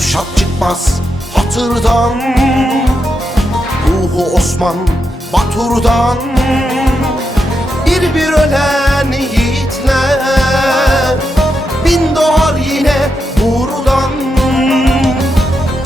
Kürşat çıkmaz hatırdan. Ruhu Osman Batur'dan. Bir bir ölen yiğitler Bin doğar yine buradan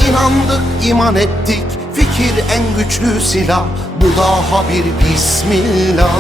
İnandık iman ettik Fikir en güçlü silah. Bu daha bir bismillah.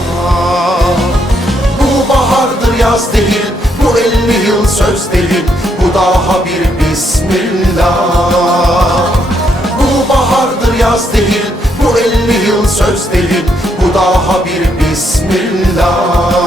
Bu bahardır yaz değil Bu elli yıl söz değil daha bir bismillah. Bu bahardır yaz değil Bu elli yıl söz değil Bu daha bir bismillah